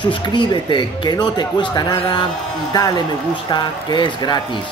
suscríbete que no te cuesta nada y dale me gusta que es gratis.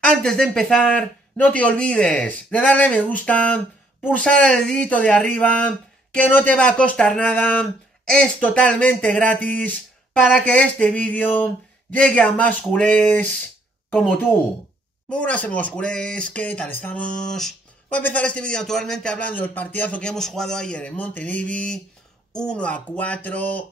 Antes de empezar, no te olvides de darle me gusta, pulsar el dedito de arriba, que no te va a costar nada, es totalmente gratis para que este vídeo llegue a más culés como tú. Buenas culés, ¿qué tal estamos? Voy a empezar este vídeo actualmente hablando del partidazo que hemos jugado ayer en Montelivi. 1 a 4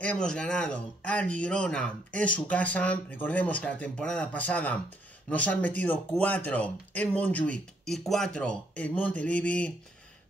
hemos ganado al Girona en su casa. Recordemos que la temporada pasada nos han metido 4 en Montjuic y 4 en Montelivi.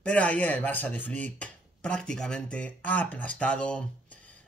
Pero ayer el Barça de Flick prácticamente ha aplastado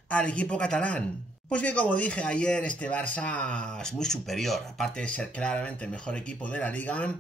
al equipo catalán. Pues bien, como dije ayer, este Barça es muy superior. Aparte de ser claramente el mejor equipo de la liga,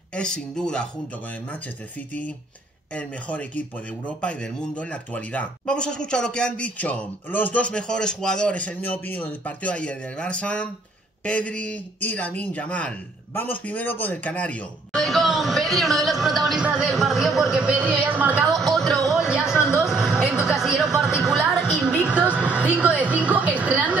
es sin duda, junto con el Manchester City, el mejor equipo de Europa y del mundo en la actualidad. Vamos a escuchar lo que han dicho los dos mejores jugadores, en mi opinión, del partido de ayer del Barça, Pedri y Lamin Yamal. Vamos primero con el Canario. Con Pedri, uno de los protagonistas del partido, porque Pedri hoy has marcado otro gol, ya son dos en tu casillero particular, invictos, 5 de 5, estrenando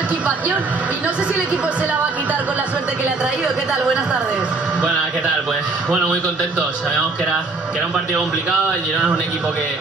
equipación. Y no sé si el equipo se la va a quitar con la suerte que le ha traído. ¿Qué tal? Buenas tardes. Buenas, ¿qué tal? Pues bueno, muy contentos. Sabíamos que era, que era un partido complicado. El Girona es un equipo que,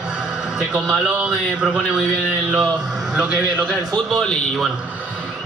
que con balón eh, propone muy bien lo, lo, que, lo que es el fútbol y bueno.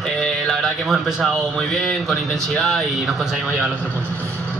Eh, la verdad que hemos empezado muy bien, con intensidad y nos conseguimos llegar a los tres puntos.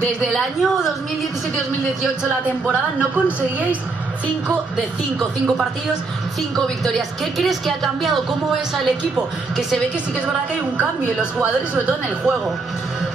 Desde el año 2017-2018, la temporada, no conseguíais 5 de 5, 5 partidos, 5 victorias. ¿Qué crees que ha cambiado? ¿Cómo ves al equipo? Que se ve que sí que es verdad que hay un cambio en los jugadores, sobre todo en el juego.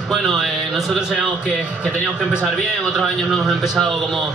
Bueno, eh, nosotros sabíamos que, que, teníamos que empezar bien, otros años no hemos empezado como,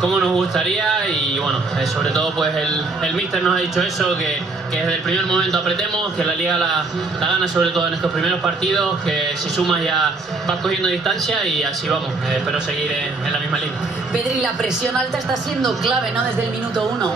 como nos gustaría y bueno, eh, sobre todo pues el, el míster nos ha dicho eso, que, que, desde el primer momento apretemos, que la liga la, la, gana sobre todo en estos primeros partidos, que si sumas ya vas cogiendo distancia y así vamos, eh, espero seguir en, en, la misma línea. Pedri, la presión alta está siendo clave, ¿no? Desde el minuto uno.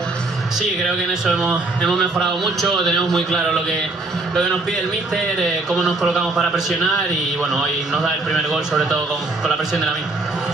Sí, creo que en eso hemos, hemos mejorado mucho, tenemos muy claro lo que, lo que nos pide el míster, eh, cómo nos colocamos para presionar y bueno, hoy nos da el primer gol sobre todo con, con la presión de la misma.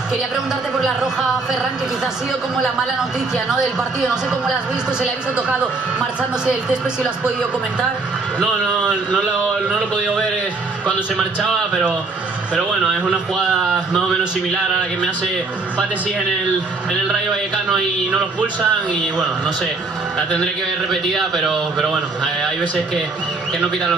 Quería preguntarte por la roja Ferran, que quizás ha sido como la mala noticia ¿no? del partido. No sé cómo la has visto, se le ha visto tocado marchándose del césped, si lo has podido comentar. No, no, no lo, no lo he podido ver cuando se marchaba, pero, pero bueno, es una jugada más o menos similar a la que me hace Patesi en el, en el Rayo Vallecano y no lo pulsan. Y bueno, no sé, la tendré que ver repetida, pero, pero bueno, hay veces que, que no pitan lo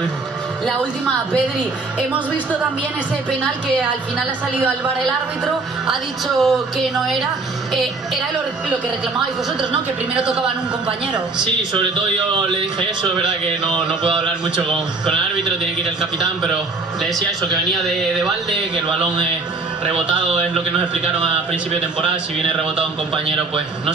mismo. La última, Pedri. Hemos visto también ese penal que al final ha salido al bar el árbitro, ha dicho que no era. Eh, era lo, lo, que reclamabais vosotros, ¿no? Que primero tocaban un compañero. Sí, sobre todo yo le dije eso, es verdad que no, no puedo hablar mucho con, con, el árbitro, tiene que ir el capitán, pero le decía eso, que venía de, de balde, que el balón es rebotado es lo que nos explicaron a principio de temporada, si viene rebotado un compañero pues no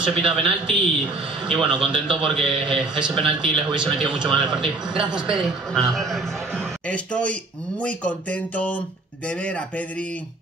se pita penalti y, y bueno, contento porque ese penalti les hubiese metido mucho más en el partido. Gracias, Pedri. Ah. Estoy muy contento de ver a Pedri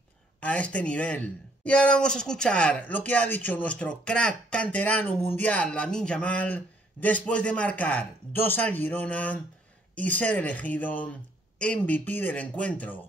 a este nivel. Y ahora vamos a escuchar lo que ha dicho nuestro crack canterano mundial, Lamin Yamal, después de marcar dos al Girona y ser elegido MVP del encuentro.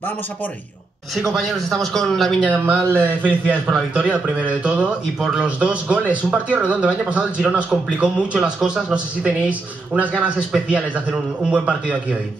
Vamos a por ello. Sí, compañeros, estamos con la Viña Mal. Eh, felicidades por la victoria, el primero de todo, y por los dos goles. Un partido redondo. El año pasado el Girona os complicó mucho las cosas. No sé si tenéis unas ganas especiales de hacer un, un buen partido aquí hoy.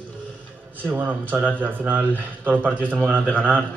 Sí, bueno, muchas gracias. Al final todos los partidos tenemos ganas de ganar.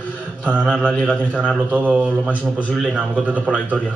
Para ganar la liga tienes que ganarlo todo lo máximo posible y nada, muy contentos por la victoria.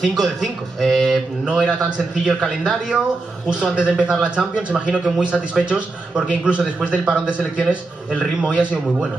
5 de 5. Eh, no era tan sencillo el calendario. Justo antes de empezar la Champions, imagino que muy satisfechos porque incluso después del parón de selecciones el ritmo hoy ha sido muy bueno.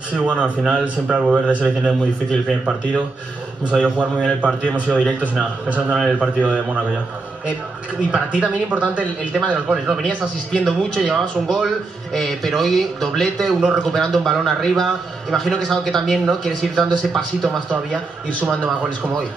Sí, bueno, al final siempre al volver de selecciones es muy difícil el primer partido. Hemos sabido jugar muy bien el partido, hemos sido directos y nada, pensando en el partido de Mónaco ya. Eh, y para ti también importante el, el, tema de los goles, ¿no? Venías asistiendo mucho, llevabas un gol, eh, pero hoy doblete, uno recuperando un balón arriba. Imagino que es algo que también, ¿no? Quieres ir dando ese pasito más todavía, ir sumando más goles como hoy.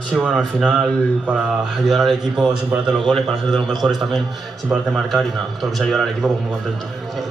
Sí, bueno, al final para ayudar al equipo es importante los goles, para ser de los mejores también es importante marcar y nada, todo lo que sea ayudar al equipo pues muy contento.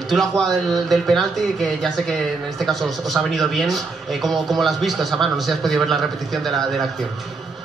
Tú la jugada del, del, penalti, que ya sé que en este caso os, os ha venido bien, eh, ¿cómo, ¿cómo la has visto esa mano? No sé si has podido ver la repetición de la, de la acción.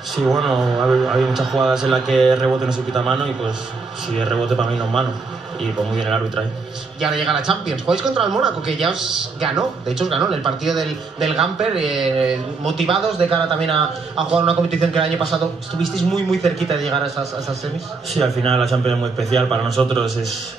Sí, bueno, ha habido muchas jugadas en las que rebote no se quita mano y pues si es rebote para mí no es mano. Y pues muy bien el árbitro ahí. Y ahora llega la Champions. Jugáis contra el Mónaco, que ya os ganó. De hecho, os ganó en el partido del, del Gamper. Eh, motivados de cara también a, a, jugar una competición que el año pasado estuvisteis muy, muy cerquita de llegar a esas, a esas semis. Sí, al final la Champions es muy especial para nosotros. Es,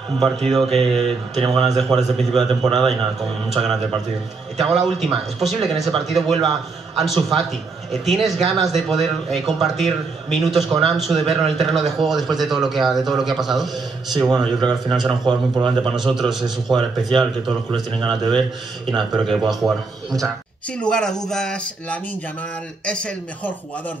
un partido que teníamos ganas de jugar desde el principio de la temporada y nada, con muchas ganas de partido. Te hago la última. ¿Es posible que en ese partido vuelva Ansu Fati? Eh, ¿Tienes ganas de poder eh, compartir minutos con Ansu, de verlo en el terreno de juego después de todo lo que ha, de todo lo que ha pasado? Sí, bueno, yo creo que al final será un jugador muy importante para nosotros. Es un jugador especial que todos los clubes tienen ganas de ver y nada, espero que pueda jugar. Muchas Sin lugar a dudas, Lamin Yamal es el mejor jugador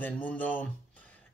del mundo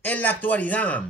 en la actualidad.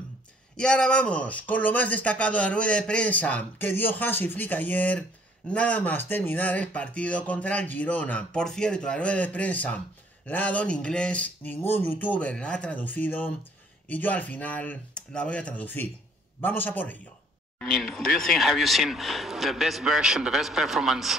Y ahora vamos con lo más destacado de la rueda de prensa que dio Hansi Flick ayer, nada más terminar el partido contra el Girona. Por cierto, la rueda de prensa la ha dado en inglés, ningún youtuber la ha traducido y yo al final la voy a traducir. Vamos a por ello. I mean, do you think have you seen the best version, the best performance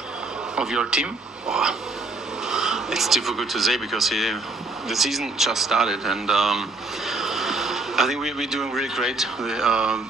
of your team? Oh, it's difficult to say because he, the season just started, and um, I think we, we're doing really great we, uh,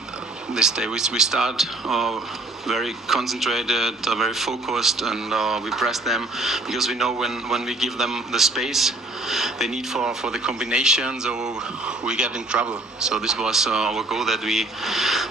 this day. We, we start uh, very concentrated, uh, very focused, and uh, we press them because we know when, when we give them the space they need for, for the combination, so we get in trouble. So this was uh, our goal that we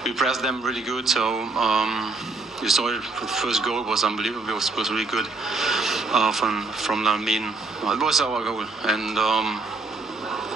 we press them really good. So. Um, you saw it. The first goal was unbelievable. It was, was really good uh, from from Lamin. It was our goal, and um,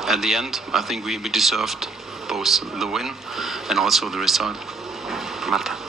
at the end, I think we, we deserved both the win and also the result. Marta.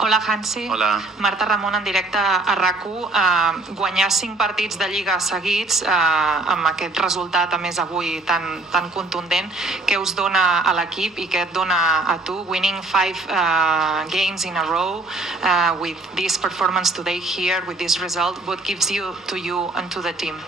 Hola, Hansi. Hola. Marta Ramon, en directe a RAC1. Uh, guanyar cinc partits de Lliga seguits uh, amb aquest resultat, a més, avui tan, tan contundent, què us dona a l'equip i què et dona a tu? Winning five uh, games in a row uh, with this performance today here, with this result, what gives you to you and to the team?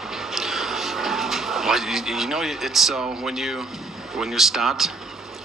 Well, you, you know, it's uh, when you when you start.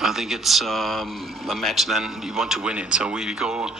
I think it's um, a match. Then you want to win it. So we go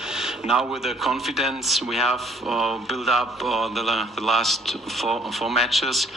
now with the confidence we have uh, built up uh, the, the last four four matches.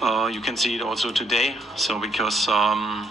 Uh, you can see it also today. So because. Um,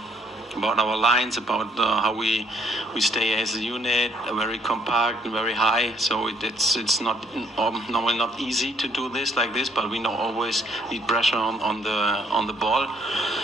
about our lines, about uh, how we we stay as a unit, very compact and very high. So it, it's it's not um, normally not easy to do this like this, but we know always need pressure on, on the on the ball,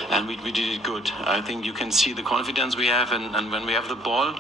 and we, we did it good. I think you can see the confidence we have, and, and when we have the ball,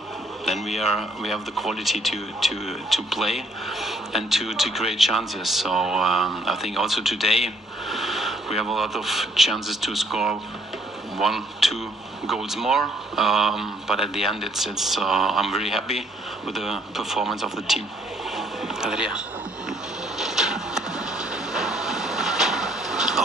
then we are we have the quality to to to play and to to create chances. So um, I think also today we have a lot of chances to score one, two goals more. Um, but at the end, it's it's. Uh, I'm very happy with the performance of the team. Adrià.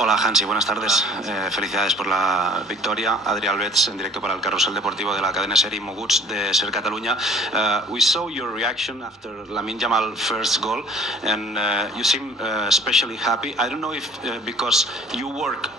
Hola Hansi, buenas tardes. Eh, felicidades por la victoria. Adrián Alves en directo para el Carrusel Deportivo de la cadena serie Moguts de Ser Cataluña. Uh, we saw your reaction after Lamin Jamal first goal and uh, you seem uh, especially happy. I don't know if because you work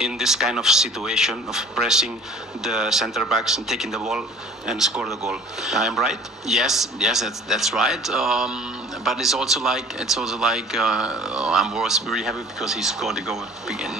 in this kind of situation of pressing the center backs and taking the ball and score the goal. I am right? Yes, yes, that's that's right. Um, but it's also like it's also like uh, I was very happy because he scored the goal.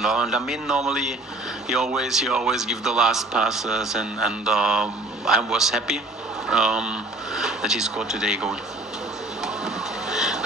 Lamin normally he always he always give the last passes and and um, I was happy um, that he scored today goal.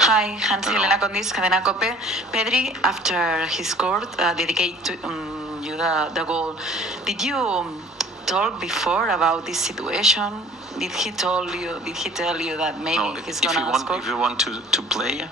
Hi, Hansi Hello. Elena Condis, Cadena Cope. Pedri, after he scored, uh, dedicate to, um, you the, the goal. Did you talk before about this situation? Did he told you? Did he tell you that maybe No, he's if you gonna want score? if you want to to play,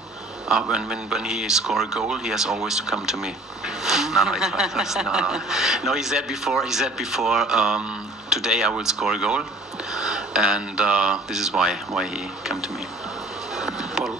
uh, when when when he score a goal, he has always to come to me. no, no, it's no, no. No, he said before. He said before. Um, today I will score a goal, and uh, this is why why he come to me. Paul,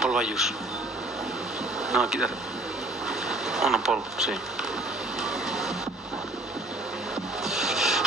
Paul Bayús. No, quita. Oh, no, Pol, sí.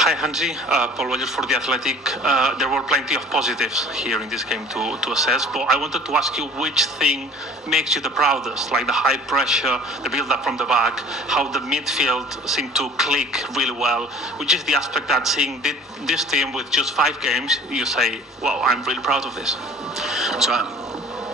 Hi, Hansi. Uh, Paul Rogers for The Athletic. Uh, there were plenty of positives here in this game to, to assess, but I wanted to ask you which thing makes you the proudest, like the high pressure, the build up from the back, how the midfield seemed to click really well, which is the aspect that seeing this team with just five games, you say, well, I'm really proud of this. So um,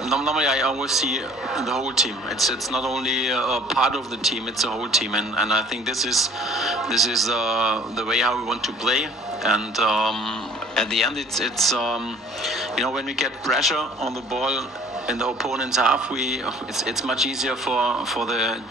normally I always see the whole team. It's it's not only a part of the team; it's a whole team, and, and I think this is this is uh, the way how we want to play. And um, at the end, it's it's um, you know when we get pressure on the ball in the opponent's half, we it's it's much easier for for the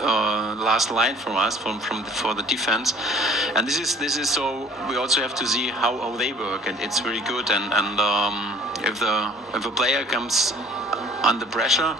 uh, last line from us from from the, for the defense. And this is this is so we also have to see how, how they work. And it's very good. And and um, if the if a player comes under pressure,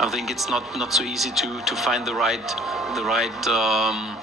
I think it's not not so easy to to find the right the right um,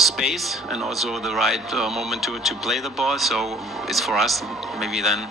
space and also the right uh, moment to to play the ball. So it's for us maybe then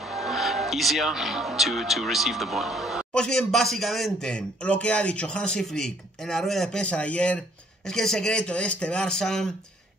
easier to to receive the ball. Pues bien, básicamente lo que ha dicho Hansi Flick en la rueda de prensa de ayer es que el secreto de este Barça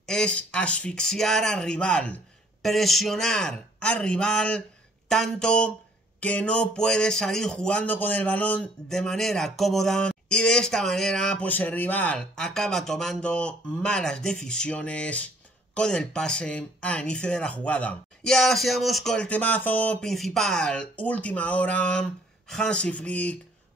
es asfixiar al rival, presionar al rival tanto que no puede salir jugando con el balón de manera cómoda y de esta manera pues el rival acaba tomando malas decisiones con el pase a inicio de la jugada. Y ahora sigamos con el temazo principal, última hora, Hansi Flick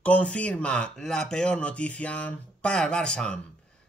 confirma la peor noticia para el Barça.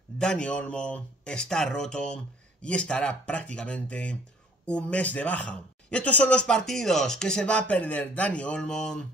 Dani Olmo está roto y estará prácticamente un mes de baja. Y estos son los partidos que se va a perder Dani Olmo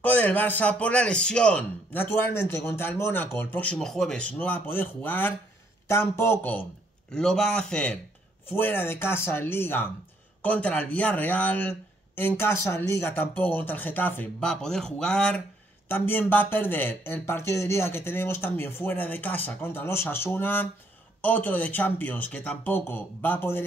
con el Barça por la lesión. Naturalmente contra el Mónaco el próximo jueves no va a poder jugar. Tampoco lo va a hacer fuera de casa en Liga contra el Villarreal. En casa en Liga tampoco contra el Getafe va a poder jugar. También va a perder el partido de Liga que tenemos también fuera de casa contra los Asuna. Otro de Champions que tampoco va a poder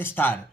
estar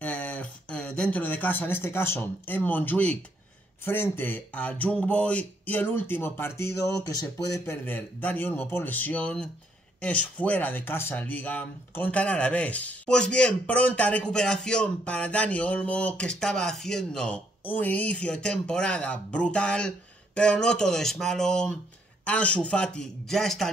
eh, eh, dentro de casa, en este caso en Montjuic, frente a Young Boy. Y el último partido que se puede perder Dani Olmo por lesión es fuera de casa Liga contra el Alavés. Pues bien, pronta recuperación para Dani Olmo que estaba haciendo un inicio de temporada brutal, pero no todo es malo. Ansu Fati ya está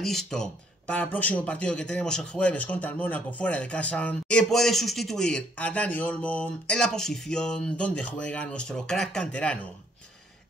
listo para el próximo partido que tenemos el jueves contra el Mónaco fuera de casa y puede sustituir a Dani Olmo en la posición donde juega nuestro crack canterano.